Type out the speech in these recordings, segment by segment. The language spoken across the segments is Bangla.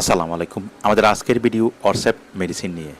আসসালামু আলাইকুম। আমাদের আজকের ভিডিও অরসেপ মেডিসিন নিয়ে।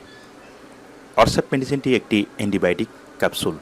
অরসেপ মেডিসিনটি একটি অ্যান্টিবায়োটিক ক্যাপসুল।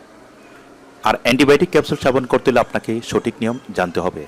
আর অ্যান্টিবায়োটিক ক্যাপসুল সেবন করতে হলে আপনাকে সঠিক নিয়ম জানতে হবে।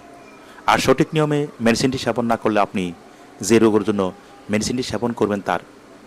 আর সঠিক নিয়মে মেডিসিনটি সেবন না করলে আপনি যে রোগের জন্য মেডিসিনটি সেবন করবেন তার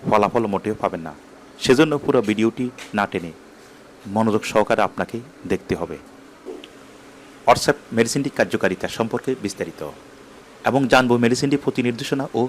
ফলাফল মোটেও পাবেন না। সেজন্য পুরো ভিডিওটি না টেনে মনোযোগ সহকারে আপনাকে দেখতে হবে। হোয়াটসঅ্যাপ মেডিসিনটি কার্যকারিতা সম্পর্কে বিস্তারিত। এবং জানব মেডিসিনটি প্রতি নির্দেশনা ও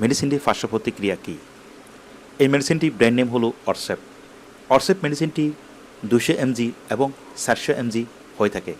মেডিসিনটির পার্শ্ব প্রতিক্রিয়া কী? এই মেডিসিনটি ব্র্যান্ড নেম হলো অরসেপ। অরসেপ মেডিসিনটি দুশো এমজি এবং চারশো এমজি হয়ে থাকে।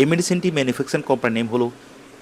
এই মেডিসিনটি ম্যানুফ্যাকচারিং কোম্পানির নেম হলো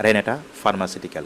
রেনেটা ফার্মাসিউটিক্যাল।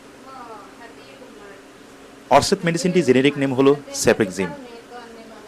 অরসেপ মেডিসিনটি জেনেরিক নেম হলো সেপেক্সিম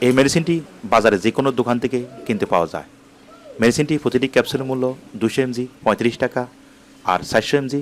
এই মেডিসিনটি বাজারে যে কোনো দোকান থেকে কিনতে পাওয়া যায়। মেডিসিনটি প্রতিটি ক্যাপসুলের মূল্য দুশো এমজি, পঁয়ত্রিশ টাকা আর চারশো এমজি,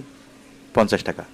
পঞ্চাশ টাকা।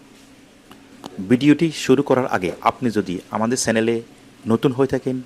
ভিডিওটি শুরু করার আগে আপনি যদি আমাদের চ্যানেলে নতুন হয়ে থাকেন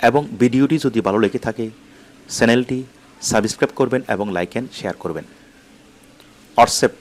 এবং ভিডিওটি যদি ভালো লেগে থাকে, চ্যানেলটি সাবস্ক্রাইব করবেন এবং লাইক অ্যান্ড শেয়ার করবেন। অরসেপ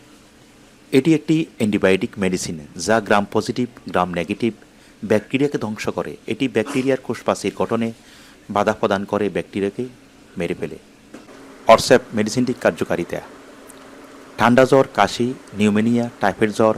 এটি একটি অ্যান্টিবায়োটিক মেডিসিন যা গ্রাম পজিটিভ গ্রাম নেগেটিভ ব্যাকটেরিয়াকে ধ্বংস করে। এটি ব্যাকটেরিয়ার কোষপাশির গঠনে বাধা প্রদান করে ব্যাকটেরিয়াকে মেরে ফেলে। অরসেপ মেডিসিনটির কার্যকারিতা। ঠান্ডা জ্বর, কাশি, নিউমোনিয়া, টাইফয়েড জ্বর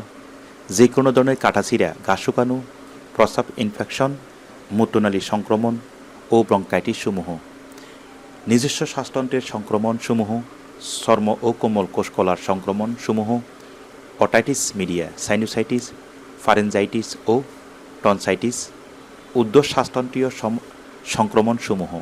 যে কোনো ধরনের কাটাছিরা গা শুকানো প্রস্রাব ইনফেকশন মূত্রনালী সংক্রমণ ও ব্রঙ্কাইটিস সমূহ। নিজস্ব শ্বাসতন্ত্রের সংক্রমণ সমূহ, চর্ম ও কোমল কোষকলার সংক্রমণ সমূহ অটাইটিস মিডিয়া সাইনোসাইটিস ফারেনজাইটিস ও টনসাইটিস উদ্যোগ শ্বাসতন্ত্রীয় সম- সংক্রমণসমূহ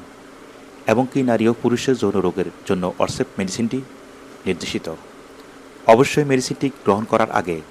এবং কি নারী ও পুরুষের যৌন রোগের জন্য অর্সেপ মেডিসিনটি নির্দেশিত। অবশ্যই মেডিসিনটি গ্রহণ করার আগে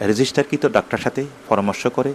রেজিস্টারকৃত ডাক্তার সাথে পরামর্শ করে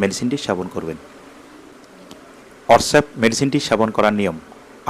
মেডিসিনটি সেবন করবেন। অরস্যাপ মেডিসিনটি সেবন করার নিয়ম,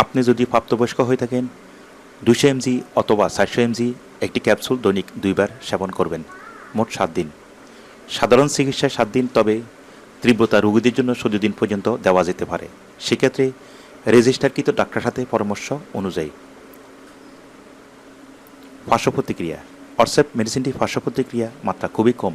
আপনি যদি প্রাপ্তবয়স্ক হয়ে থাকেন দুশো এমজি অথবা চারশো এমজি একটি ক্যাপসুল দৈনিক দুইবার সেবন করবেন, মোট সাত দিন। সাধারণ চিকিৎসায় সাত দিন, তবে তীব্রতা রোগীদের জন্য চোদ্দ দিন পর্যন্ত দেওয়া যেতে পারে। সেক্ষেত্রে রেজিস্টারকৃত ডাক্তার সাথে পরামর্শ অনুযায়ী। পার্শ্ব প্রতিক্রিয়া অরসেপ মেডিসিনটি পার্শ্ব প্রতিক্রিয়া মাত্রা খুবই কম।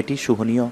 এটি শুভনীয়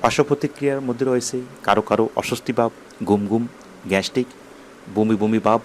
পার্শ্ব প্রতিক্রিয়ার মধ্যে রয়েছে কারও কারও অস্বস্তি ভাব, গুম গুম, গ্যাস্ট্রিক, বমি বমি ভাব,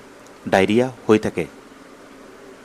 ডায়রিয়া হয়ে থাকে।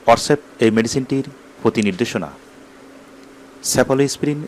অরসেপ এই মেডিসিনটির প্রতি নির্দেশনা। স্যাপালোস্পিরিন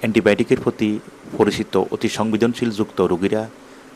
অ্যান্টিবায়োটিকের প্রতি পরিচিত অতি সংবেদনশীল যুক্ত রোগীরা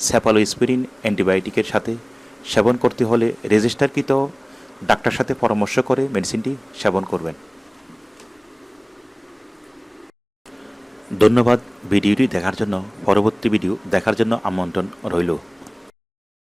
স্যাপালোস্পিরিন অ্যান্টিবায়োটিকের সাথে সেবন করতে হলে রেজিস্টারকৃত ডাক্তার সাথে পরামর্শ করে মেডিসিনটি সেবন করবেন। ধন্যবাদ ভিডিওটি দেখার জন্য পরবর্তী ভিডিও দেখার জন্য আমন্ত্রণ রইল।